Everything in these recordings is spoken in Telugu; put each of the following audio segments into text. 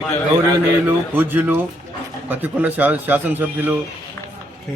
గౌరవనీయులు పూజ్యులు పతికొండ శా- శాసనసభ్యులు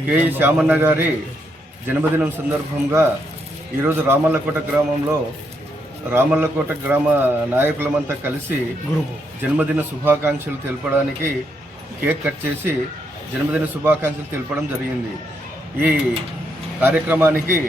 కె. శ్యామన్న గారి జన్మదినం సందర్భంగా ఈరోజు రామల్లకోట గ్రామంలో రామల్లకోట గ్రామ నాయకులమంతా కలిసి జన్మదిన శుభాకాంక్షలు తెలపడానికి కేక్ కట్ చేసి జన్మదిన శుభాకాంక్షలు తెలపడం జరిగింది. ఈ కార్యక్రమానికి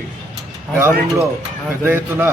గ్రామంలో పెద్ద ఎత్తున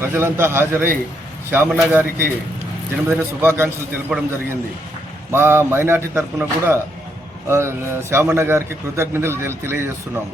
ప్రజలంతా హాజరై శ్యామన్న గారికి జన్మదిన శుభాకాంక్షలు తెలపడం జరిగింది. మా మైనార్టీ తరఫున కూడా శ్యామన్న గారికి కృతజ్ఞతలు తెలి- తెలియజేస్తున్నాము.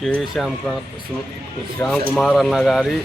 కే శ్యామ్ శ్యామ్ కుమార్ అన్న గారి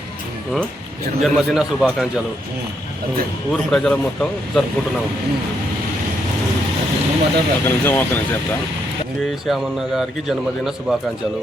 జన్మదిన శుభాకాంక్షలు. ఊరు ప్రజలు మొత్తం జరుపుకుంటున్నాము. కే శ్యామన్న గారికి జన్మదిన శుభాకాంక్షలు.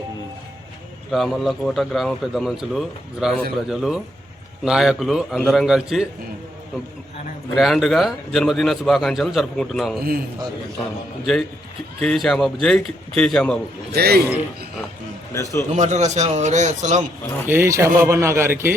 రామల్లకోట గ్రామ పెద్ద మనుషులు గ్రామ ప్రజలు నాయకులు అందరం కలిసి గ్రాండ్గా జన్మదిన శుభాకాంక్షలు జరుపుకుంటున్నాము. జై కే శ్యామబాబు జై కే శ్యామబాబు. జై. కే శ్యాంబాబన్న గారికి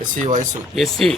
ఎస్సీ వయసు ఎస్సీ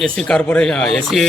ఎస్సీ కార్పొరేషన్ ఎస్సీ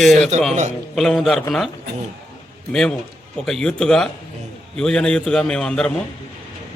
కులం తరపున మేము ఒక యూత్గా యువజన యూత్గా మేము అందరము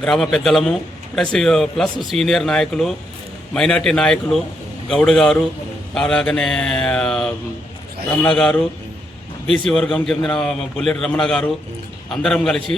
గ్రామ పెద్దలము ప్లస్ ప్లస్ సీనియర్ నాయకులు మైనార్టీ నాయకులు గౌడ్ గారు అలాగనే రమణ గారు బీసీ వర్గం చెందిన బుల్లెట్ రమణ గారు అందరం కలిసి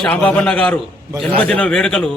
శ్యాంబాబన్న గారు జన్మదిన వేడుకలు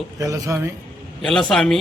ఎల్లస్వామి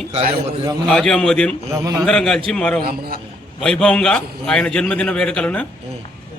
కాజామోదీన్ అందరం కలిసి మరో వైభవంగా ఆయన జన్మదిన వేడుకలను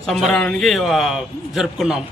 సంబరానికి జరుపుకున్నాం.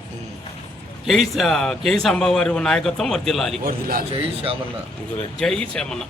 జై జై సాంబాబు వారి నాయకత్వం వర్దిల్లాలి. జై శ్యామన్న. జై శ్యామన్న.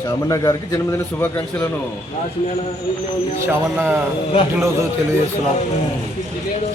శ్యామన్న గారికి జన్మదిన శుభాకాంక్షలను శ్యామన్న పుట్టినరోజు తెలియజేస్తున్నాం.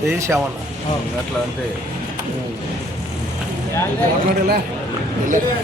జై శ్యామన్న. అట్లా అంటే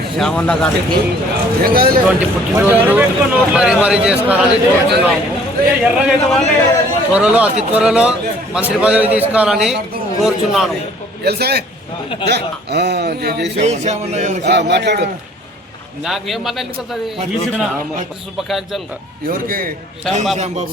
శ్యామన్న గారికి ఇటువంటి పుట్టినరోజులు మరీ మరీ చేసుకోవాలని కోరుతున్నాం త్వరలో అతి త్వరలో మంత్రి పదవి తీసుకోవాలని కోరుచున్నాను. మాట్లాడు.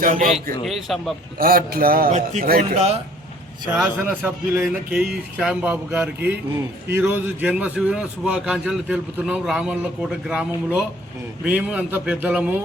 శుభాకాంక్షలు అట్లా. శాసనసభ్యులైన కేఈ శ్యాంబాబు గారికి ఈ రోజు జన్మదిన శుభాకాంక్షలు తెలుపుతున్నాం రామల్లకోట గ్రామంలో. మేము అంత పెద్దలము.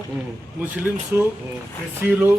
ముస్లింస్ ఎస్సీలు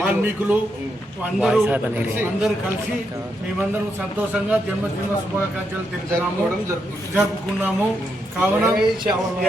వాల్మీకులు అందరూ అందరూ కలిసి మేమందరం సంతోషంగా జన్మదిన శుభాకాంక్షలు తెలుపుతున్నాము జరుపుకున్నాము. కావున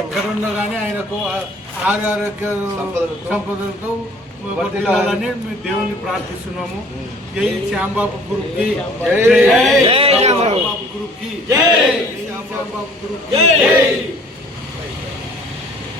ఎక్కడున్నా కానీ ఆయనకు ఆరోగ్య సంపదలతో వర్ధిల్లాలని. మేము దేవుణ్ణి ప్రార్థిస్తున్నాము. జై శ్యాంబాబు గురుకి శ్యాంబాబు గురుకి జై శ్యాంబాబు గురుకి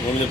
ముందు